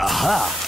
Aha!